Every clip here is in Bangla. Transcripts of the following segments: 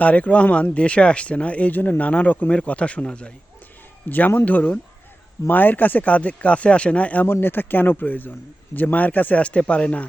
তারেক রহমান দেশে আসছে না, এই জন্য নানা রকমের কথা শোনা যায়। যেমন ধরুন, মায়ের কাছে কাছে আসে না এমন নেতা কেন প্রয়োজন? যে মায়ের কাছে আসতে পারে না,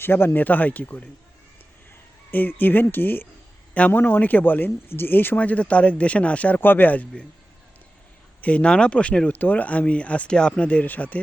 সে আবার নেতা হয় কি করে? এই ইভেন কি, এমনও অনেকে বলেন যে এই সময় যদি তারেক দেশে না আসে, আর কবে আসবে? এই নানা প্রশ্নের উত্তর আমি আজকে আপনাদের সাথে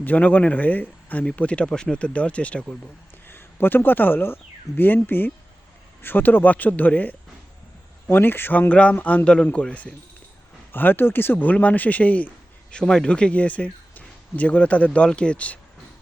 জনগণের হয়ে আমি প্রতিটা প্রশ্নের উত্তর দেওয়ার চেষ্টা করব। প্রথম কথা হলো, বিএনপি সতেরো বছর ধরে অনেক সংগ্রাম আন্দোলন করেছে। হয়তো কিছু ভুল মানুষে সেই সময় ঢুকে গিয়েছে, যেগুলো তাদের দলকে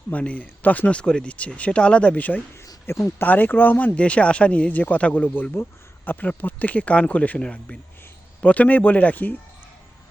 মানে তছনছ করে দিচ্ছে। সেটা আলাদা বিষয়। এখন তারেক রহমান দেশে আসা নিয়ে যে কথাগুলো বলব, আপনারা প্রত্যেকে কান খুলে শুনে রাখবেন। প্রথমেই বলে রাখি,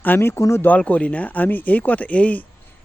আমি কোনো দল করি না। আমি এই কথা, এই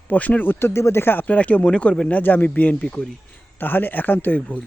প্রশ্নের উত্তর দেব দেখে আপনারা কেউ মনে করবেন না যে আমি বিএনপি করি। তাহলে একান্তই ভুল।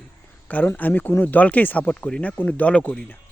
কারণ আমি কোনো দলকেই সাপোর্ট করি না, কোনো দলও করি না।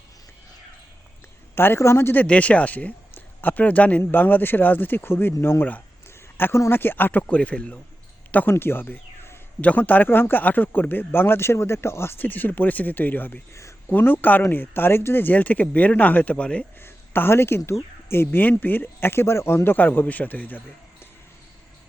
তারেক রহমান যদি দেশে আসে, আপনারা জানেন বাংলাদেশের রাজনীতি খুবই নোংরা। এখন ওনাকে আটক করে ফেলল। তখন কি হবে? যখন তারেক রহমানকে আটক করবে, বাংলাদেশের মধ্যে একটা অস্থিতিশীল পরিস্থিতি তৈরি হবে। কোনো কারণে তারেক যদি জেল থেকে বের না হতে পারে, তাহলে কিন্তু এই বিএনপির একেবারে অন্ধকার ভবিষ্যৎ হয়ে যাবে।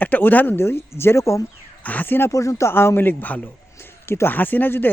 একটা উদাহরণ দিই, যেরকম হাসিনা পর্যন্ত আওয়ামী লীগ ভালো, কিন্তু হাসিনা যদি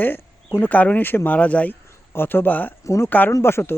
কোনো কারণে সে মারা যায়, অথবা কোনো কারণবশত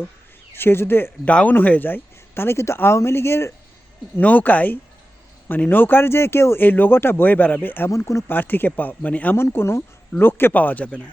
সে যদি ডাউন হয়ে যায়, তাহলে কিন্তু আওয়ামী লীগের নৌকায় মানে নৌকার যে কেউ এই লোগোটা বয়ে বেড়াবে, এমন কোনো প্রার্থীকে পাওয়া মানে এমন কোনো লোককে পাওয়া যাবে না।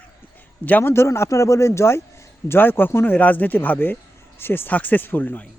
যেমন ধরুন আপনারা বলবেন জয় জয় কখনোই রাজনীতিভাবে সে সাকসেসফুল নয়।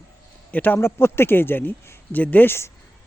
এটা আমরা প্রত্যেকেই জানি যে দেশ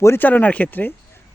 পরিচালনার ক্ষেত্রে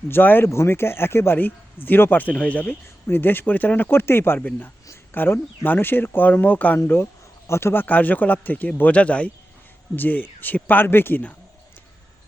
জয়ের ভূমিকা একেবারেই জিরো পার্সেন্ট হয়ে যাবে। উনি দেশ পরিচালনা করতেই পারবেন না। কারণ মানুষের কর্মকাণ্ড অথবা কার্যকলাপ থেকে বোঝা যায় যে সে পারবে কি না।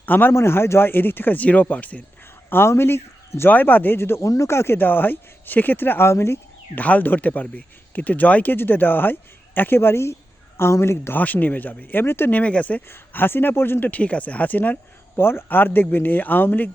আমার মনে হয় জয় এদিক থেকে জিরো পার্সেন্ট আওয়ামী লীগ জয় বাদে যদি অন্য কাউকে দেওয়া হয়, সেক্ষেত্রে আওয়ামী লীগ ঢাল ধরতে পারবে। কিন্তু জয়কে যদি দেওয়া হয়, একেবারেই আওয়ামী লীগ ধস নেমে যাবে। এমনি তো নেমে গেছে। হাসিনা পর্যন্ত ঠিক আছে। হাসিনার পর আর দেখবেন এই আওয়ামী লীগ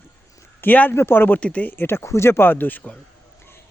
কে আসবে পরবর্তীতে, এটা খুঁজে পাওয়া দুষ্কর।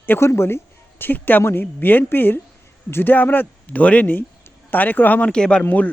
এখন বলি, ঠিক তেমনই বিএনপির যদি আমরা ধরে নিই তারেক রহমানকে এবার মূল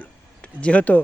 যেহেতু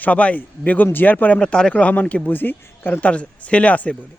সবাই বেগম জিয়ার পরে আমরা তারেক রহমানকে বুঝি, কারণ তার ছেলে আছে বলে।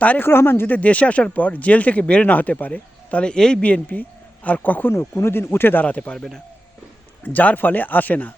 তারেক রহমান যদি দেশে আসার পর জেল থেকে বের না হতে পারে, তাহলে এই বিএনপি আর কখনো কোনো দিন উঠে দাঁড়াতে পারবে না, যার ফলে আসে না।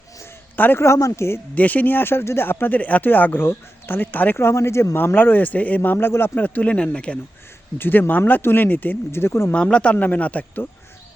তারেক রহমানকে দেশে নিয়ে আসার যদি আপনাদের এতই আগ্রহ, তাহলে তারেক রহমানের যে মামলা রয়েছে, এই মামলাগুলো আপনারা তুলে নেন না কেন? যদি মামলা তুলে নিতেন, যদি কোনো মামলা তার নামে না থাকতো,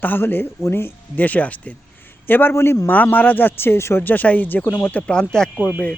তাহলে উনি দেশে আসতেন। এবার বলি, মা মারা যাচ্ছে, শয্যাশায়ী যে কোনো মতে প্রাণ ত্যাগ করবে।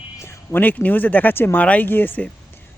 অনেক নিউজে দেখাচ্ছে মারাই গিয়েছে।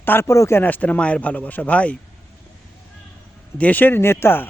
তারপরেও কেন আসতে না মায়ের ভালোবাসা? ভাই, দেশের নেতা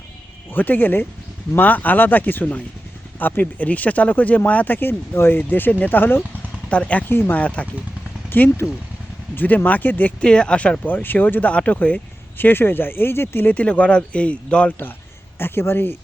হতে গেলে মা আলাদা কিছু নয়। আপনি রিক্সা চালকও যে মায়া থাকে ওই দেশের নেতা হলেও তার একই মায়া থাকে। কিন্তু যদি মাকে দেখতে আসার পর সেও যদি আটক হয়ে শেষ হয়ে যায়, এই যে তিলে তিলে গড়া এই দলটা একেবারেই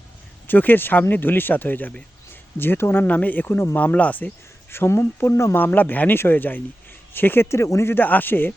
চোখের সামনে ধুলিসাৎ হয়ে যাবে। যেহেতু ওনার নামে এখনও মামলা আছে, সম্পূর্ণ মামলা ভ্যানিশ হয়ে যায়নি। সেক্ষেত্রে উনি যদি আসে,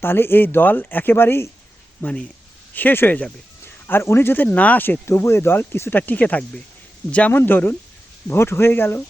তাহলে এই দল একেবারেই মানে শেষ হয়ে যাবে। আর উনি যদি না আসে, তবু এই দল কিছুটা টিকে থাকবে। যেমন ধরুন, ভোট হয়ে গেল।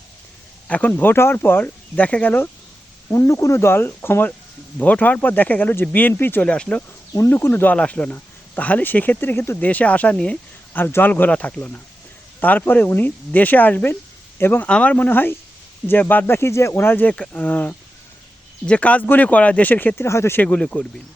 এখন ভোট হওয়ার পর দেখা গেল, অন্য কোনো দল ক্ষমা, ভোট হওয়ার পর দেখা গেল যে বিএনপি চলে আসলো, অন্য কোনো দল আসলো না। তাহলে সেক্ষেত্রে কিন্তু দেশে আসা নিয়ে আর জল ঘোলা থাকল না। তারপরে উনি দেশে আসবেন এবং আমার মনে হয় যে বাদবাকি যে ওনার যে যে কাজগুলি করা দেশের ক্ষেত্রে হয়তো সেগুলি করবেন।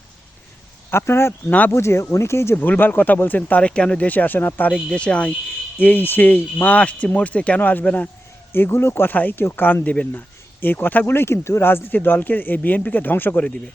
আপনারা না বুঝে অনেকেই যে ভুলভাল কথা বলছেন, তারেক কেন দেশে আসে না, তারেক দেশে আয়, এই সেই, মা আসছে, মরছে, কেন আসবে না, এগুলো কথায় কেউ কান দেবেন না। এই কথাগুলোই কিন্তু রাজনীতির দলকে, এই বিএনপিকে ধ্বংস করে দিবে।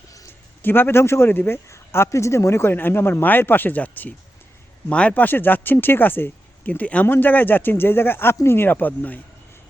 কীভাবে ধ্বংস করে দিবে? আপনি যদি মনে করেন, আমি আমার মায়ের পাশে যাচ্ছি। মায়ের পাশে যাচ্ছেন ঠিক আছে, কিন্তু এমন জায়গায় যাচ্ছেন যে জায়গায় আপনি নিরাপদ নয়।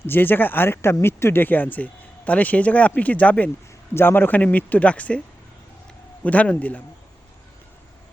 যে জায়গায় আরেকটা মৃত্যু ডেকে আনছে, তাহলে সেই জায়গায় আপনি কি যাবেন যে আমার ওখানে মৃত্যু ডাকছে? উদাহরণ দিলাম।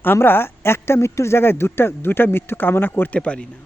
আমরা একটা মৃত্যুর জায়গায় দুটা দুটা মৃত্যু কামনা করতে পারি না।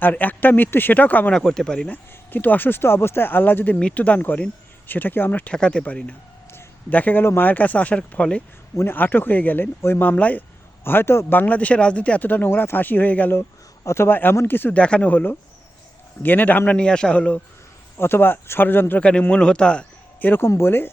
আর একটা মৃত্যু সেটাও কামনা করতে পারি না। কিন্তু অসুস্থ অবস্থায় আল্লাহ যদি মৃত্যু দান করেন সেটাকে আমরা ঠেকাতে পারি না। দেখা গেল মায়ের কাছে আসার ফলে উনি আটক হয়ে গেলেন। ওই মামলায় হয়তো বাংলাদেশের রাজনীতি এতটা নোংরা, ফাঁসি হয়ে গেল, অথবা এমন কিছু দেখানো হলো। গেনে ঢামনা নিয়ে আসা হলো, অথবা ষড়যন্ত্রকারী মূল হোতা এরকম বলে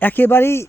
একেবারেই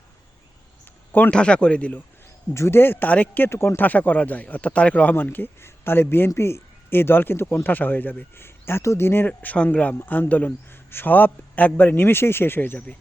কোণঠাসা করে দিল। যদি তারেককে কোণঠাসা করা যায়, অর্থাৎ তারেক রহমানকে, তাহলে বিএনপি এই দল কিন্তু কোণঠাসা হয়ে যাবে। এত দিনের সংগ্রাম, আন্দোলন, সব একবারে নিমিষেই শেষ হয়ে যাবে।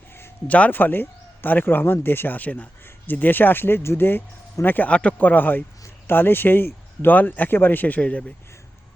যার ফলে তারেক রহমান দেশে আসে না। যে দেশে আসলে যদি ওনাকে আটক করা হয়, তাহলে সেই দল একেবারে শেষ হয়ে যাবে।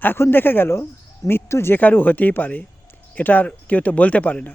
এখন দেখা গেল মৃত্যু যে কারু হতেই পারে এটার কেউ তো বলতে পারে না।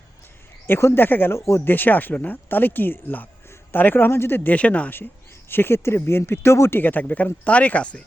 এখন দেখা গেল ও দেশে আসলো না, তাহলে কি লাভ? তারেক রহমান যদি দেশে না আসে, সেক্ষেত্রে বিএনপি তবু টিকে থাকবে, কারণ তারেক আছে।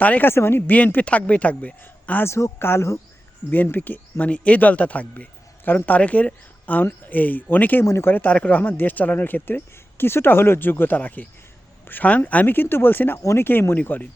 তারেক আছে মানে বিএনপি থাকবেই থাকবে। আজ হোক, কাল হোক বিএনপিকে মানে এই দলটা থাকবে। কারণ তারেকের এই অনেকেই মনে করে তারেক রহমান দেশ চালানোর ক্ষেত্রে কিছুটা হলেও যোগ্যতা রাখে। স্বয়ং আমি কিন্তু বলছি না, অনেকেই মনে করেন।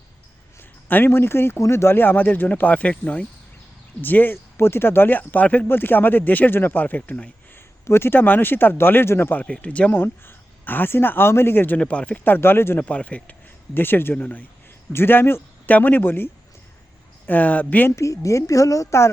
আমি মনে করি কোনো দলই আমাদের জন্য পারফেক্ট নয়। যে প্রতিটা দলই পারফেক্ট বলতে কি আমাদের দেশের জন্য পারফেক্ট নয়। প্রতিটা মানুষই তার দলের জন্য পারফেক্ট যেমন হাসিনা আওয়ামী লীগের জন্য পারফেক্ট তার দলের জন্য পারফেক্ট দেশের জন্য নয়। যদি আমি তেমনই বলি বিএনপি বিএনপি হলো তার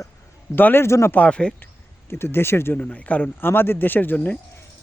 দলের জন্য পারফেক্ট কিন্তু দেশের জন্য নয়। কারণ আমাদের দেশের জন্য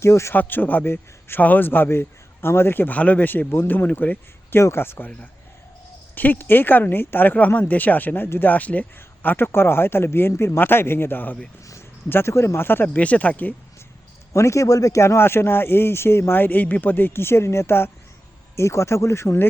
কেউ স্বচ্ছভাবে, সহজভাবে আমাদেরকে ভালোবেসে, বন্ধু মনে করে কেউ কাজ করে না। ঠিক এই কারণেই তারেক রহমান দেশে আসে না। যদি আসলে আটক করা হয়, তাহলে বিএনপির মাথায় ভেঙে দেওয়া হবে। যাতে করে মাথাটা বেঁচে থাকে। অনেকেই বলবে, কেন আসে না? এই সেই মায়ের এই বিপদে কিসের নেতা? এই কথাগুলো শুনলে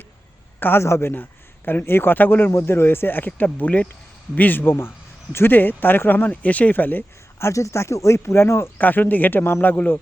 কাজ হবে না। কারণ এই কথাগুলোর মধ্যে রয়েছে এক একটা বুলেট বিষ বোমা। যুদে তারেক রহমান এসেই ফেলে। আর যদি তাকে ওই পুরানো কাসন্দি ঘেটে মামলাগুলো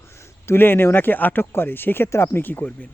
তুলে এনে ওনাকে আটক করে সেই ক্ষেত্রে আপনি কি করবেন?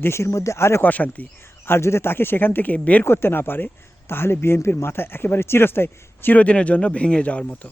দেশের মধ্যে আরেক অশান্তি। আর যদি তাকে সেখান থেকে বের করতে না পারে তাহলে বিএনপির মাথা একেবারে চিরস্থায়ী, চিরদিনের জন্য ভেঙে যাওয়ার মতো।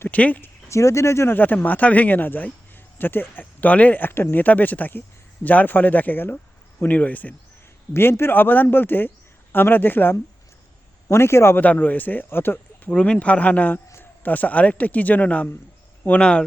তো ঠিক চিরদিনের জন্য যাতে মাথা ভেঙে না যায়, যাতে দলের একটা নেতা বেঁচে থাকে, যার ফলে দেখা গেল উনি রয়েছেন। বিএনপির অবদান বলতে আমরা দেখলাম অনেকের অবদান রয়েছে, অত রুমিন ফারহানা তাছাড়া আরেকটা কী যেন নাম, ওনার,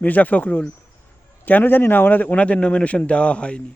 মির্জা ফখরুল, কেন জানি না ওনাদের ওনাদের নমিনেশন দেওয়া হয়নি।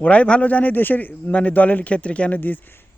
ওরাই ভালো জানে দেশের মানে দলের ক্ষেত্রে কেন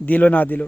দিল না দিল।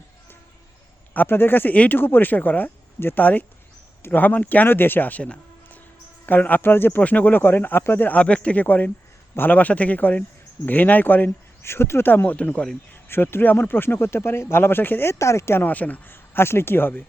আপনাদের কাছে এইটুকু পরিষ্কার করা যে তারেক রহমান কেন দেশে আসে না? কারণ আপনারা যে প্রশ্নগুলো করেন, আপনাদের আবেগ থেকে করেন, ভালোবাসা থেকে করেন, ঘৃণায় করেন শত্রুতার মতন করেন। শত্রু এমন প্রশ্ন করতে পারে, ভালোবাসার ক্ষেত্রে, এ, তারেক কেন আসে না? আসলে কি হবে?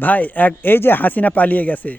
ভাই, এক, এই যে হাসিনা পালিয়ে গেছে,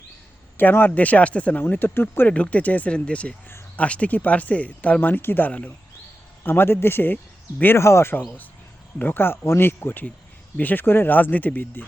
কেন আর দেশে আসতেছে না? উনি তো টুপ করে ঢুকতে চেয়েছিলেন দেশে। আসতে কি পারছে? তার মানে কি দাঁড়াল? আমাদের দেশে বের হওয়া সহজ, ঢোকা অনেক কঠিন। বিশেষ করে রাজনীতিবিদদের।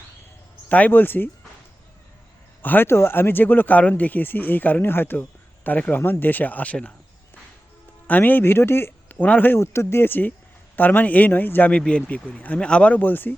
তাই বলছি, হয়তো আমি যেগুলো কারণ দেখিয়েছি, এই কারণে হয়তো তারেক রহমান দেশে আসে না। আমি এই ভিডিওটি ওনার হয়ে উত্তর দিয়েছি, তার মানে এই নয় যে আমি বিএনপি করি। আমি আবারও বলছি,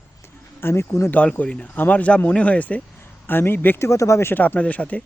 আমি কোনো দল করি না। আমার যা মনে হয়েছে, আমি ব্যক্তিগতভাবে সেটা আপনাদের সাথে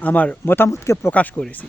আমার মতামতকে প্রকাশ করেছি।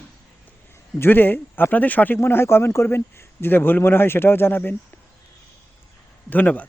যদি আপনাদের সঠিক মনে হয় কমেন্ট করবেন, যদি ভুল মনে হয় সেটাও জানাবেন। ধন্যবাদ।